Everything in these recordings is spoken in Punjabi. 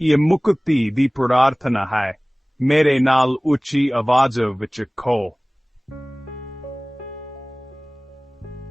ਇਹ ਮੁਕਤੀ ਦੀ ਪ੍ਰਾਰਥਨਾ ਹੈ। ਮੇਰੇ ਨਾਲ ਉੱਚੀ ਆਵਾਜ਼ ਵਿੱਚ ਕਹੋ।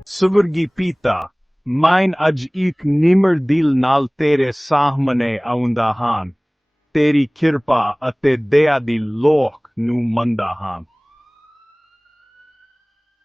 ਸਵਰਗੀ ਪਿਤਾ, ਮੈਂ ਅੱਜ ਇੱਕ ਨਿਮਰ ਦਿਲ ਨਾਲ ਤੇਰੇ ਸਾਹਮਣੇ ਆਉਂਦਾ ਹਾਂ। ਤੇਰੀ ਕਿਰਪਾ ਅਤੇ ਦਇਆ ਦੀ ਲੋਕ ਨੂੰ ਮੰਨਦਾ ਹਾਂ।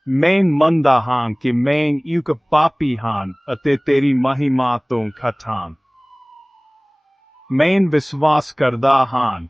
ਮੈਂ ਮੰਨਦਾ ਹਾਂ ਕਿ ਮੈਂ ਇੱਕ ਪਾਪੀ ਹਾਂ ਅਤੇ ਤੇਰੀ ਮਹਿਮਾ ਤੋਂ ਘੱਟ ਹਾਂ। ਮੈਂ ਵਿਸ਼ਵਾਸ ਕਰਦਾ ਹਾਂ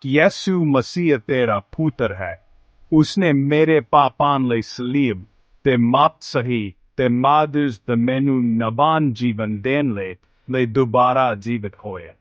ਕਿ ਯਿਸੂ ਮਸੀਹ ਤੇਰਾ ਪੁੱਤਰ ਹੈ। ਉਸਨੇ ਮੇਰੇ ਪਾਪਾਂ ਲਈ ਸਲੀਬ ਤੇ ਮਾਪ ਸਹੀ ਤੇ ਮਾਦਰਸ ਤੇ ਮੈਨੂੰ ਨਵਾਂ ਜੀਵਨ ਦੇਣ ਲਈ ਲਈ ਦੁਬਾਰਾ ਜੀਵਤ ਹੋਇਆ।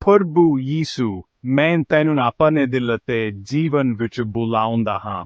ਪ੍ਰਭੂ ਯੀਸੂ, ਮੈਂ ਤੈਨੂੰ ਆਪਣੇ ਦਿਲ ਤੇ ਜੀਵਨ ਵਿੱਚ ਬੁਲਾਉਂਦਾ ਹਾਂ।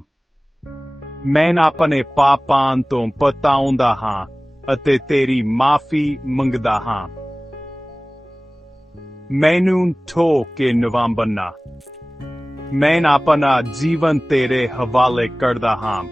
ਮੈਂ ਆਪਣੇ ਪਾਪਾਂ ਤੋਂ ਪਤਾਉਂਦਾ ਹਾਂ ਅਤੇ ਤੇਰੀ ਮਾਫੀ ਮੰਗਦਾ ਹਾਂ। ਮੈਨੂੰ ਠੋ ਕੇ ਨਵਾਂ ਬੰਨਾ। ਮੈਂ ਆਪਣਾ ਜੀਵਨ ਤੇਰੇ ਹਵਾਲੇ ਕਰਦਾ ਹਾਂ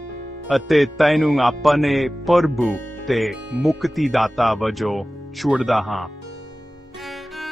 ਅਤੇ ਤੈਨੂੰ ਆਪਣੇ ਪ੍ਰਭੂ ਤੇ ਮੁਕਤੀ ਦਾਤਾ ਵਜੋਂ ਛੋੜਦਾ ਹਾਂ।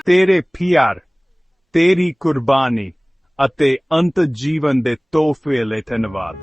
ਤੇਰੇ ਪਿਆਰ, ਤੇਰੀ ਕੁਰਬਾਨੀ ਅਤੇ ਅੰਤ ਜੀਵਨ ਦੇ ਤੋਹਫੇ ਲਈ ਧੰਨਵਾਦ।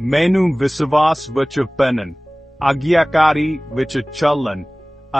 ਮੈਨੂੰ ਵਿਸ਼ਵਾਸ ਵਿੱਚ ਪੈਣਨ ਆਗਿਆਕਾਰੀ ਵਿੱਚ ਚੱਲਣ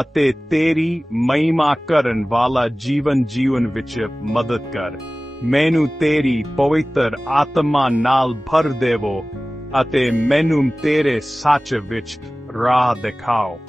ਅਤੇ ਤੇਰੀ ਮਹਿਮਾ ਕਰਨ ਵਾਲਾ ਜੀਵਨ ਜੀਵਨ ਵਿੱਚ ਮਦਦ ਕਰ। ਮੈਨੂੰ ਤੇਰੀ ਪਵਿੱਤਰ ਆਤਮਾ ਨਾਲ ਭਰ ਦੇਵੋ ਅਤੇ ਮੈਨੂੰ ਤੇਰੇ ਸੱਚ ਵਿੱਚ ਰਾਹ ਦਿਖਾਓ।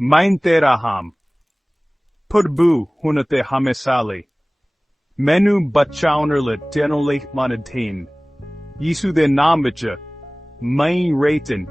ਮੈਂ ਤੇਰਾ ਹਾਂ ਪ੍ਰਭੂ ਹੁਣ ਤੇ ਹਮੇਸ਼ਾ ਲਈ। ਮੈਨੂੰ ਬਚਾਉਣ ਲਈ ਤੈਨੂੰ ਲਈ ਮਨ ਅਧੀਨ ਯਿਸੂ ਦੇ ਨਾਮ ਵਿੱਚ ਮੈਂ ਰੇਤਨ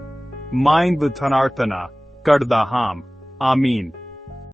ਮੈਂ ਵਿਧਨਾਰਥਨਾ ਕਰਦਾ ਹਾਂ ਆਮੀਨ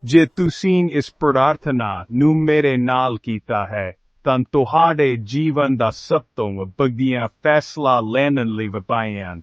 ਜੇ ਤੁਸੀਂ ਇਸ ਪ੍ਰਾਰਥਨਾ ਨੂੰ ਮੇਰੇ ਨਾਲ ਕੀਤਾ ਹੈ, ਤਾਂ ਤੁਹਾਡੇ ਜੀਵਨ ਦਾ ਸਭ ਤੋਂ ਵਧੀਆ ਫੈਸਲਾ ਲੈਣ ਲਈ ਵਪਾਇਆਂ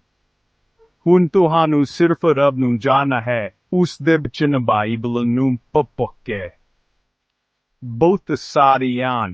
ਹੁਣ ਤੁਹਾਨੂੰ ਸਿਰਫ ਰੱਬ ਨੂੰ ਜਾਣਾ ਹੈ, ਉਸ ਦੇ ਬਚਨ ਬਾਈਬਲ ਨੂੰ ਪਪਕੇ। ਬਹੁਤ ਸਾਰੀਆਂ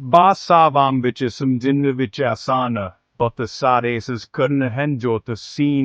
ਬਾਸਾਵਾਂ ਵਿੱਚ ਸਮਝਣ ਵਿੱਚ ਆਸਾਨ ਬਹੁਤ ਸਾਰੇ ਇਸ ਕਰਨ ਹਨ ਜੋ ਤੁਸੀਂ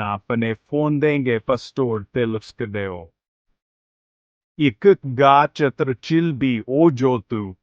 ਆਪਣੇ ਫੋਨ ਪਸਟੋਰ ਤੇ ਲਸਕਦੇ ਹੋ ਇੱਕ ਗਾਚਤਰ ਚਿਲ ਵੀ ਉਹ ਜੋ ਤੂੰ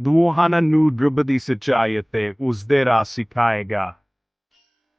ਦੁਹਾਨਾ ਨੂੰ ਦਰਬ ਦੀ ਸਚਾਈ ਤੇ ਉਸ ਦੇ ਰਾਹ ਸਿਖਾਏਗਾ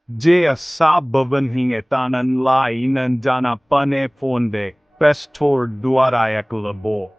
ਜੇ ਅਸਾ ਬਵਨ ਹੀ ਤਾਂ ਆਨਲਾਈਨ ਜਾਣਾ ਪਨੇ ਫੋਨ ਦੇ ਪਸਟੋਰ ਦੁਆਰਾ ਇੱਕ ਲਬੋ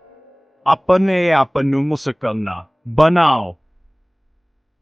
ਆਪਣੇ ਆਪ ਨੂੰ ਮੁਸਕਲਨਾ ਬਣਾਓ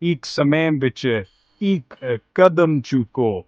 ਇੱਕ ਸਮੇਂ ਵਿੱਚ ਇੱਕ ਕਦਮ ਚੁੱਕੋ।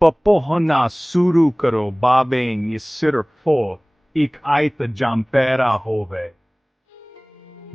ਪਪੋਹਨਾ ਸ਼ੁਰੂ ਕਰੋ। ਬਾਬੇ ਸਿਰਫ ਹੋ ਇੱਕ ਆਇਤ ਜੰਪੈਰਾ ਹੋਵੇ।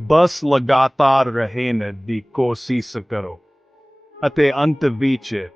ਬਸ ਲਗਾਤਾਰ ਰਹਿਣ ਦੀ ਕੋਸ਼ਿਸ਼ ਕਰੋ। ਅਤੇ ਅੰਤ ਵਿੱਚ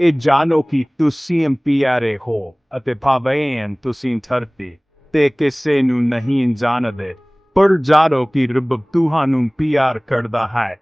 ਇਹ ਜਾਣੋ ਕਿ ਤੁਸੀਂ ਪਿਆਰੇ ਹੋ ਅਤੇ ਭਾਵੇਂ ਤੁਸੀਂ ਧਰਤੀ ਤੇ ਕਿਸੇ ਨੂੰ ਨਹੀਂ ਜਾਣਦੇ, ਪਰ ਜਾਣੋ ਕਿ ਰੱਬ ਤੁਹਾਨੂੰ ਪਿਆਰ ਕਰਦਾ ਹੈ।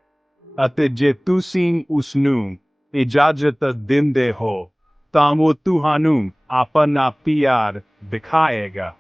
ਅਤੇ ਜੇ ਤੁਸੀਂ ਉਸ ਨੂੰ ਇਜਾਜ਼ਤ ਦਿੰਦੇ ਹੋ ਤਾਂ ਉਹ ਤੁਹਾਨੂੰ ਆਪਣਾ ਪਿਆਰ ਦਿਖਾਏਗਾ।